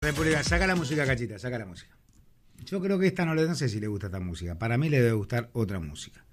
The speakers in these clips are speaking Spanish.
República, saca la música, cachita, saca la música. Yo creo que esta no le no sé si le gusta esta música. Para mí le debe gustar otra música.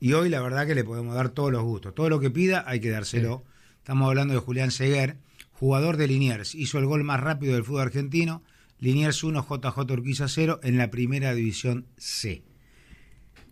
Y hoy la verdad que le podemos dar todos los gustos. Todo lo que pida hay que dárselo. Estamos hablando de Julián Seguer, jugador de Liniers. Hizo el gol más rápido del fútbol argentino. Liniers 1, JJ Urquiza 0 en la primera división C.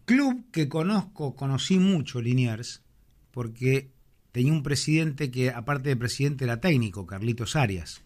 Club que conozco, conocí mucho Liniers, porque tenía un presidente que, aparte de presidente, era técnico, Carlitos Arias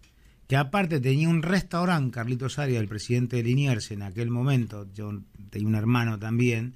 que aparte tenía un restaurante, Carlitos Arias, el presidente de Liniers en aquel momento, yo tenía un hermano también,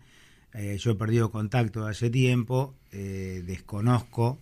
eh, yo he perdido contacto hace tiempo, eh, desconozco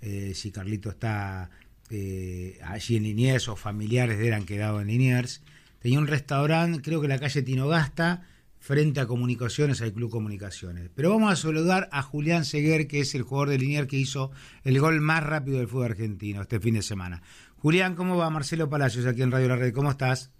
eh, si Carlito está allí en Liniers o familiares de él han quedado en Liniers. Tenía un restaurante, creo que en la calle Tinogasta, frente a Comunicaciones, al Club Comunicaciones. Pero vamos a saludar a Julián Seguer, que es el jugador de Liniers que hizo el gol más rápido del fútbol argentino este fin de semana. Julián, ¿cómo va? Marcelo Palacios aquí en Radio La Red. ¿Cómo estás?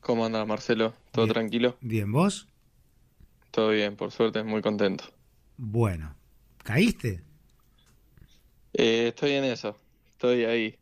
¿Cómo andas, Marcelo? ¿Todo tranquilo? Bien, ¿vos? Todo bien, por suerte, muy contento. Bueno, ¿caíste? Eh, estoy en eso, estoy ahí.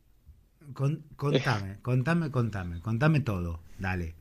contame, contame, contame, contame todo, dale.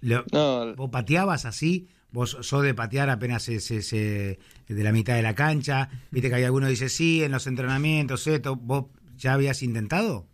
no, ¿Vos pateabas así? ¿Vos sos de patear apenas de la mitad de la cancha? Viste que hay algunos que dicen, sí, en los entrenamientos, esto, vos ¿Ya habías intentado?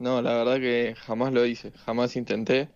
No, la verdad que jamás lo hice, jamás intenté.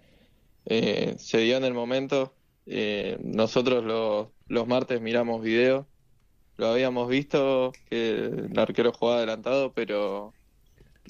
Eh, se dio en el momento. Eh, nosotros los martes miramos video. Lo habíamos visto que el arquero jugaba adelantado, pero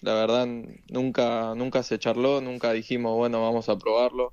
la verdad nunca, nunca se charló, nunca dijimos, bueno, vamos a probarlo.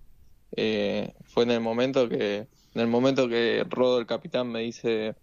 Eh, fue en el momento que, en el momento que Rodo, el capitán, me dice,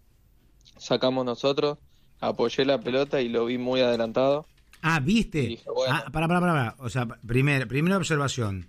sacamos nosotros apoyé la pelota y lo vi muy adelantado. Ah, ¿viste? Ah, para, para, para, O sea, primer, primera observación.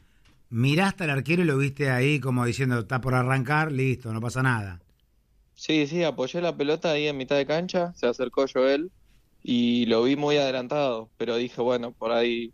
Miraste al arquero y lo viste ahí como diciendo, está por arrancar, listo, no pasa nada. Sí, sí, apoyé la pelota ahí en mitad de cancha, se acercó Joel y lo vi muy adelantado, pero dije, bueno, por ahí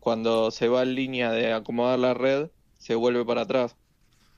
cuando se va en línea de acomodar la red, se vuelve para atrás.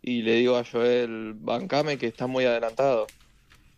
Y le digo a Joel, bancame que está muy adelantado.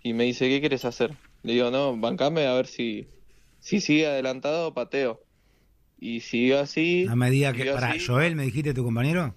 Y me dice, ¿qué quieres hacer? Le digo, no, bancame a ver si, si sigue adelantado, pateo. Y sigue así. No me diga que. Para, Joel, ¿me dijiste tu compañero?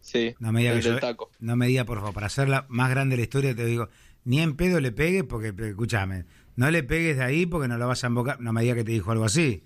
Sí, no me diga que taco. No me diga, por favor, para hacerla más grande la historia, te digo, ni en pedo le pegues, porque, escúchame, no le pegues de ahí porque no lo vas a embocar. No me diga que te dijo algo así.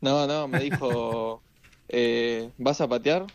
No, no, me dijo, eh, ¿vas a patear?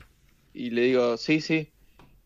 Y le digo, sí, sí.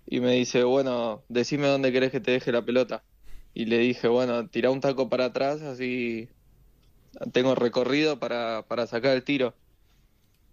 Y me dice, bueno, decime dónde querés que te deje la pelota y le dije, bueno, tira un taco para atrás, así tengo recorrido para, para sacar el tiro.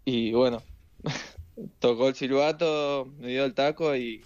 Y bueno, tocó el silbato, me dio el taco y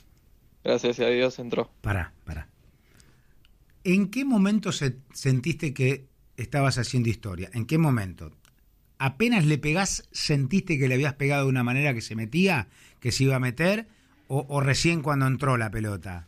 gracias a Dios entró. Para, para. ¿En qué momento se, sentiste que estabas haciendo historia? ¿En qué momento? ¿Apenas le pegás, sentiste que le habías pegado de una manera que se metía, que se iba a meter? ¿O, o recién cuando entró la pelota?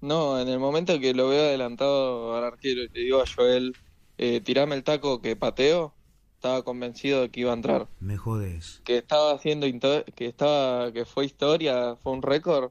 No, en el momento que lo veo adelantado al arquero y le digo a Joel, eh, tirame el taco que pateo, estaba convencido de que iba a entrar. Me jodes. Que estaba haciendo, que estaba, que fue historia, fue un récord.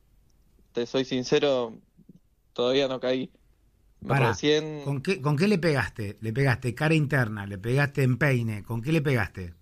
Te soy sincero, todavía no caí. Para, ¿con, qué, ¿Con qué le pegaste? ¿Le pegaste cara interna? ¿Le pegaste en peine? ¿Con qué le pegaste?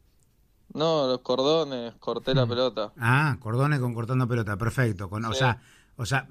No, los cordones, corté la mm. pelota. Ah, cordones con cortando pelota, perfecto. Con, O sea, o sea,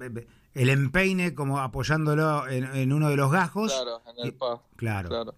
el empeine como apoyándolo en, uno de los gajos. Claro, en el pasto. Claro.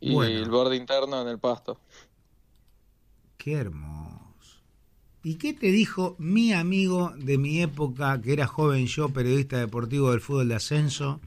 Y el borde interno en el pasto. Qué hermoso. ¿Y qué te dijo mi amigo de mi época, que era joven yo, periodista deportivo del fútbol de ascenso,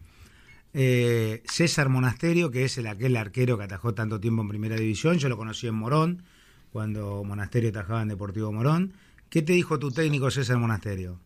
eh, César Monasterio, que es el aquel arquero que atajó tanto tiempo en primera división? Yo lo conocí en Morón, cuando Monasterio atajaba en Deportivo Morón. ¿Qué te dijo tu técnico César Monasterio?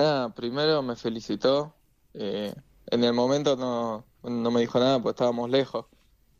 Nada, primero me felicitó. Eh, en el momento no, no me dijo nada, pues estábamos lejos.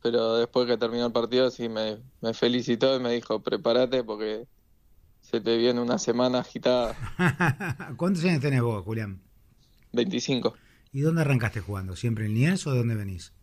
Pero después que terminó el partido, sí me, me felicitó y me dijo: prepárate porque se te viene una semana agitada. ¿Cuántos años tenés vos, Julián? 25. ¿Y dónde arrancaste jugando? ¿Siempre en Nies o de dónde venís?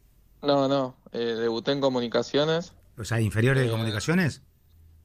No, no, eh, debuté en comunicaciones. O sea, inferiores de eh, comunicaciones.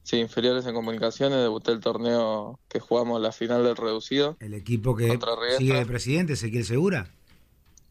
Sí, inferiores en comunicaciones, debuté el torneo que jugamos la final del reducido. ¿El equipo que sigue de presidente, Ezequiel Segura?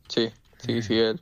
Sí, sí, sí, él.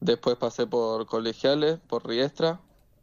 Después pasé por colegiales, por Riestra,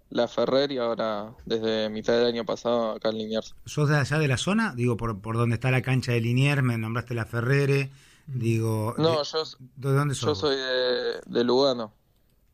la Ferrer y ahora desde mitad del año pasado acá en Liniers. ¿Sos de allá de la zona? Digo, por, por donde está la cancha de Liniers, me nombraste la Ferrere. Digo, No, de, yo, ¿de dónde sos? yo soy de, de Lugano.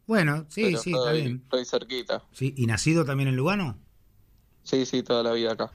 Bueno, sí, pero sí, está bien. estoy cerquita. Sí, ¿Y nacido también en Lugano? Sí, sí, toda la vida acá.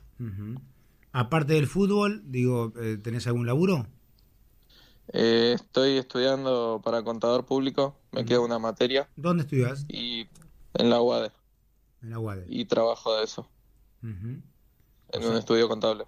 Aparte del fútbol, digo, eh, ¿tenés algún laburo? Eh, estoy estudiando para contador público, me queda una materia ¿Dónde estudias? y en la UADE En la UADE. y trabajo de eso, en un estudio contable.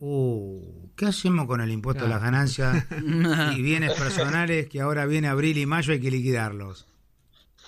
Uh, ¿qué hacemos con el impuesto a las ganancias y bienes personales que ahora viene abril y mayo hay que liquidarlos?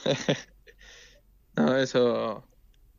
No, eso,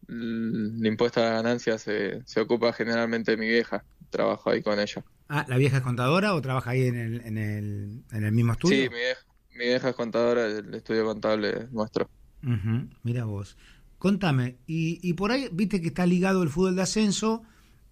el impuesto a la ganancia se, se ocupa generalmente mi vieja, trabajo ahí con ella. Ah, ¿la vieja es contadora o trabaja ahí en el, en el, en el mismo estudio? Sí, mi vieja, mi vieja es contadora del estudio contable nuestro. Ujú, Mira vos. Contame, y, y por ahí viste que está ligado el fútbol de ascenso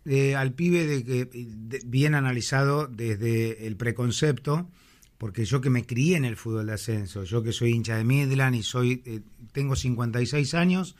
eh, al pibe de que de- bien analizado desde el preconcepto, porque yo que me crié en el fútbol de ascenso, yo que soy hincha de Midland y soy eh, tengo 56 años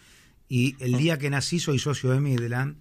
y el día que nací soy socio de Midland,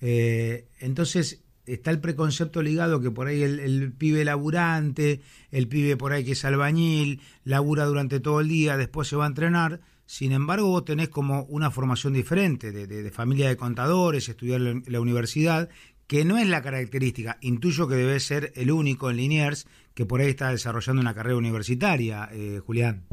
eh, entonces está el preconcepto ligado que por ahí el, el pibe laburante, el pibe por ahí que es albañil, labura durante todo el día, después se va a entrenar. Sin embargo, vos tenés como una formación diferente, de, de- de familia de contadores, estudiar en la universidad, que no es la característica. Intuyo que debe ser el único en Liniers que por ahí está desarrollando una carrera universitaria, eh, Julián.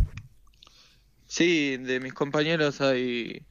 Sí, de mis compañeros hay,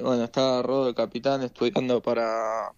bueno, está Rodo el capitán estudiando para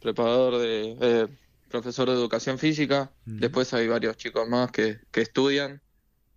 preparador de, eh, profesor de educación física. Después hay varios chicos más que, que estudian,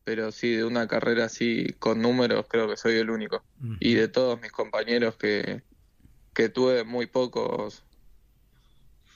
pero sí, de una carrera así con números creo que soy el único. Y de todos mis compañeros que, que tuve muy pocos,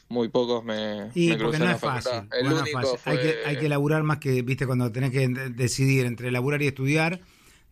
muy pocos me, Y me porque no es fácil. El porque no es único. Hay, que, hay que laburar más que, viste, cuando tenés que de- decidir entre laburar y estudiar,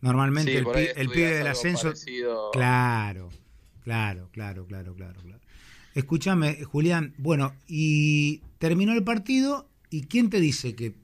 normalmente Sí, el, pi- el pibe del ascenso... parecido. Claro, claro, claro, claro, claro, claro. Escúchame, Julián, bueno, y terminó el partido, ¿y quién te dice que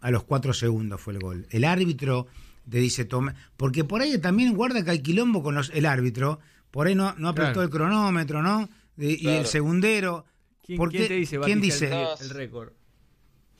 a los cuatro segundos fue el gol? El árbitro te dice, tome, porque por ahí también guarda que hay quilombo con los, el árbitro, por ahí no, no apretó Claro. el cronómetro, ¿no? De- Y el segundero, ¿Quién, ¿Por quién qué? te dice? ¿Quién dice? El, el récord.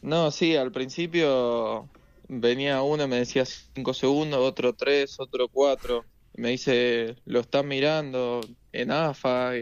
No, sí, al principio venía uno y me decía 5 segundos, otro 3, otro 4. Me dice, lo están mirando en AFA,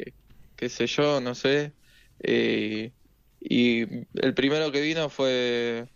qué sé yo, no sé. Eh, y el primero que vino fue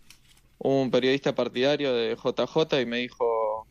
un periodista partidario de JJ y me dijo,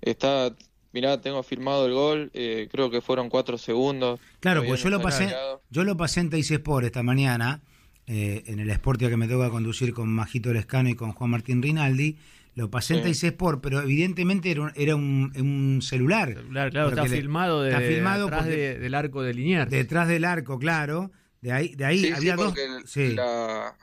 está, mirá, tengo filmado el gol, eh, creo que fueron 4 segundos. Claro, pues yo lo pasé, yo lo pasé en Teis Sport esta mañana, eh, en el Sportia que me toca conducir con Majito Lescano y con Juan Martín Rinaldi. Lo pasé en Sí. Teis Sport, pero evidentemente era un, era un, un celular. Celular, claro, está filmado, de, está filmado atrás porque- de- del arco de Liniers. Detrás del arco, claro. De ahí, de ahí Sí, sí, había dos. el- la,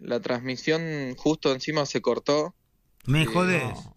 la transmisión justo encima se cortó. me jodés. No.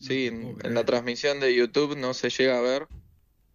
Sí, No en la transmisión de YouTube no se llega a ver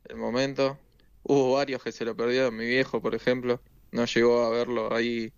el momento. Hubo varios que se lo perdieron. Mi viejo, por ejemplo, no llegó a verlo ahí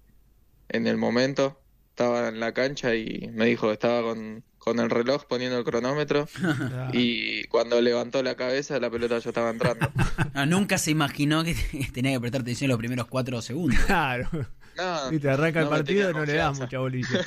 en el momento. Estaba en la cancha y me dijo que estaba con, con el reloj poniendo el cronómetro. y cuando levantó la cabeza, la pelota ya estaba entrando. Ah, nunca se imaginó que tenía que prestar atención los primeros cuatro segundos. Claro. No, Y te arranca el no partido y no le das mucha bolilla.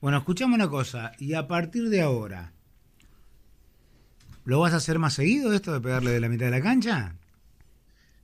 Bueno, escuchame una cosa. Y a partir de ahora, ¿lo vas a hacer más seguido esto de pegarle de la mitad de la cancha?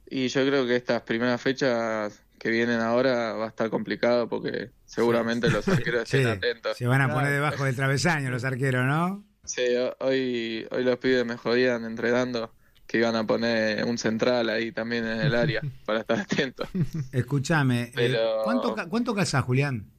Y yo creo que estas primeras fechas que vienen ahora va a estar complicado porque seguramente los arqueros estén atentos. se van a poner debajo del travesaño los arqueros, ¿no? Sí, ho- hoy, hoy los pibes me jodían entrenando que iban a poner un central ahí también en el área para estar atentos. Escúchame, eh, Pero- ¿cuánto, ¿cuánto calzás, Julián?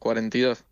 42.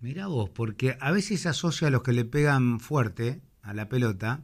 Mirá vos, porque a veces se asocia a los que le pegan fuerte a la pelota,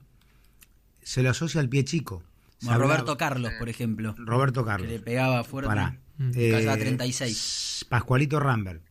se lo asocia al pie chico. Se Como habla- Roberto Carlos, por ejemplo, Roberto que Carlos. le pegaba fuerte. Pará. Mm. Eh, Calzaba 36. Pascualito Rambert.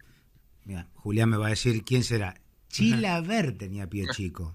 Mira, Julián me va a decir quién será. Chilaver tenía pie chico.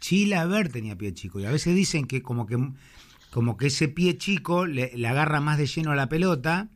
Chilaver tenía pie chico. Y a veces dicen que como que, como que ese pie chico le, le agarra más de lleno a la pelota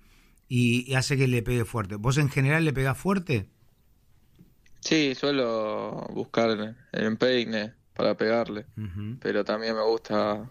y, y hace que le pegue fuerte. ¿Vos en general le pegás fuerte? Sí, suelo buscar el empeine, para pegarle, pero también me gusta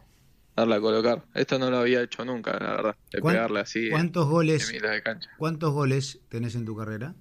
darle a colocar. Esto no lo había hecho nunca, la verdad, de ¿Cuán- pegarle así ¿Cuántos en goles, mitad de cancha. cuántos goles tenés en tu carrera?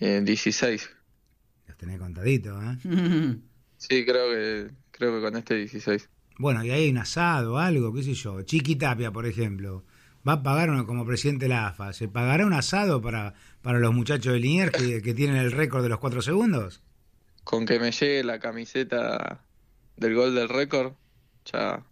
Eh, 16. Los tenés contaditos, ¿eh? Sí, creo que creo que con este 16. Bueno, y ahí hay un asado, algo, qué sé yo. Chiqui Tapia, por ejemplo, va a pagar uno como presidente de la AFA. ¿Se pagará un asado para, para los muchachos de Liniers que, que tienen el récord de los cuatro segundos? Con que me llegue la camiseta del gol del récord, ya,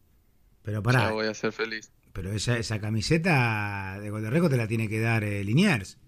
Pero ya pará, voy a ser feliz. pero esa, esa camiseta de gol te la tiene que dar eh, Liniers.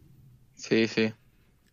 Sí, sí,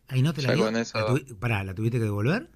Ahí no te la Ya dio. con eso- La tuvi- pará, ¿la tuviste que devolver?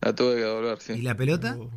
la tuve que devolver, ¿Y sí. la pelota? Oh.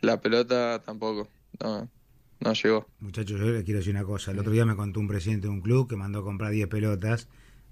La pelota tampoco, no, no llegó. Muchachos, yo les quiero decir una cosa. El otro día me contó un presidente de un club que mandó a comprar 10 pelotas.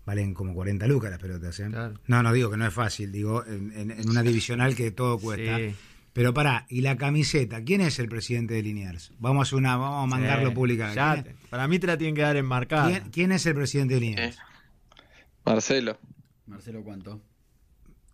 Valen como 40 lucas las pelotas, ¿eh? Claro. No, no digo que no es fácil. Digo, en, en- en una divisional que todo cuesta. Sí. Pero pará, ¿y la camiseta? ¿Quién es el presidente de Liniers? Vamos a hacer una, vamos a mandarlo Sí, pública. ya ¿Quién, te- para mí te la tienen que dar enmarcada. quién- quién es el presidente de Liniers? Eh, Marcelo, Marcelo, ¿cuánto?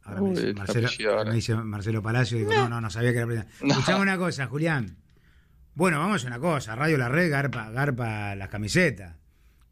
Ahora me dice Marcelo, ahora. me dice Marcelo Palacio y digo, no, no, no sabía que era presidente. No. Escuchame una cosa, Julián. Bueno, vamos a una cosa, Radio La Red, garpa, garpa las camisetas.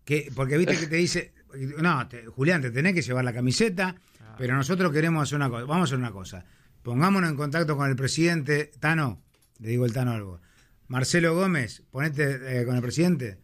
Que, porque viste que te dice, no, te- Julián, te tenés que llevar la camiseta, pero nosotros queremos hacer una cosa. Vamos a hacer una cosa. Pongámonos en contacto con el presidente, Tano, le digo el Tano algo. Marcelo Gómez, ponete eh, con el presidente.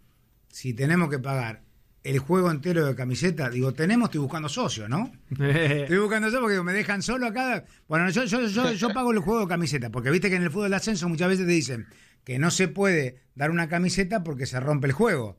Si tenemos que pagar el juego entero de camiseta, digo, tenemos, estoy buscando socio, ¿no? Estoy buscando eso porque me dejan solo acá. Bueno, yo, yo, yo, yo pago el juego de camiseta, porque viste que en el fútbol de ascenso muchas veces te dicen que no se puede dar una camiseta porque se rompe el juego.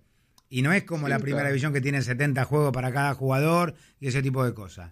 Y no es como Sí, la primera claro. división que tiene 70 juegos para cada jugador y ese tipo de cosas.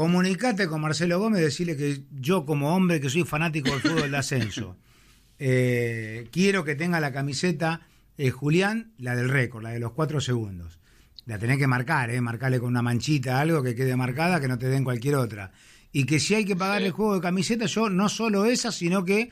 Comunicate con Marcelo Gómez, decirle que yo como hombre que soy fanático del fútbol de ascenso, eh, quiero que tenga la camiseta eh, Julián, la del récord, la de los cuatro segundos. La tenés que marcar, ¿eh? marcarle con una manchita, algo que quede marcada, que no te den cualquier otra. Y que si hay que pagar Sí. el juego de camiseta, yo no solo esa, sino que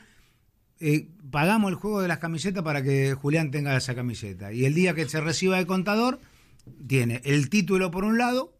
eh, pagamos el juego de las camisetas para que Julián tenga esa camiseta. Y el día que se reciba el contador, tiene el título por un lado,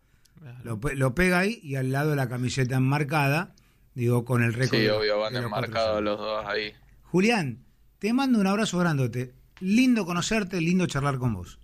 lo, lo pega ahí y al lado la camiseta enmarcada, digo, con el récord. sí, de- obvio, van enmarcados los dos ahí. Julián, te mando un abrazo grandote. Lindo conocerte, lindo charlar con vos.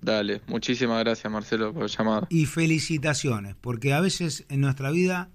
Dale, muchísimas gracias Marcelo por el llamado. Y felicitaciones, porque a veces en nuestra vida,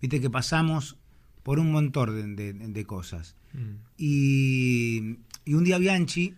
viste que pasamos por un montón de, de- de cosas. Mm. Y, y un día Bianchi,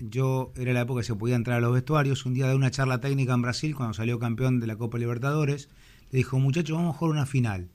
yo era la época que se podía entrar a los vestuarios, un día de una charla técnica en Brasil, cuando salió campeón de la Copa Libertadores, le dijo, muchachos, vamos a jugar una final.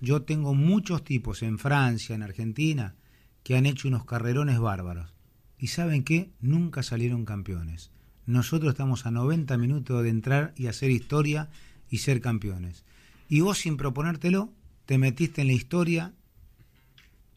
Yo tengo muchos tipos en Francia, en Argentina, que han hecho unos carrerones bárbaros. Y saben qué, nunca salieron campeones. Nosotros estamos a 90 minutos de entrar y hacer historia y ser campeones. Y vos sin proponértelo, te metiste en la historia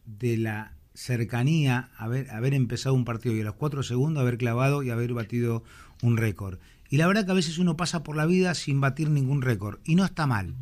de la cercanía, haber, haber empezado un partido y a los cuatro segundos haber clavado y haber batido un récord. Y la verdad que a veces uno pasa por la vida sin batir ningún récord. Y no está mal.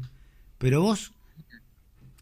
Pero vos,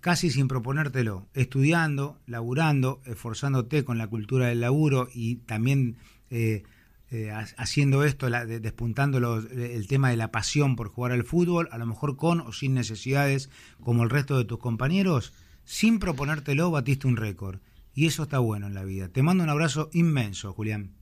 casi sin proponértelo, estudiando, laburando, esforzándote con la cultura del laburo y también eh, eh, ha- haciendo esto, despuntando el tema de la pasión por jugar al fútbol, a lo mejor con o sin necesidades como el resto de tus compañeros, sin proponértelo batiste un récord. Y eso está bueno en la vida. Te mando un abrazo inmenso, Julián.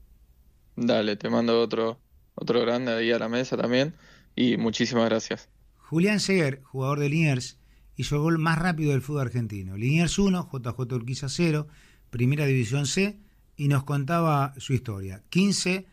Dale, te mando otro, otro grande ahí a la mesa también y muchísimas gracias. Julián Seguer, jugador de Liniers, hizo el gol más rápido del fútbol argentino. Liniers 1, JJ Urquiza 0, Primera División C, y nos contaba su historia. 15,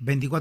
24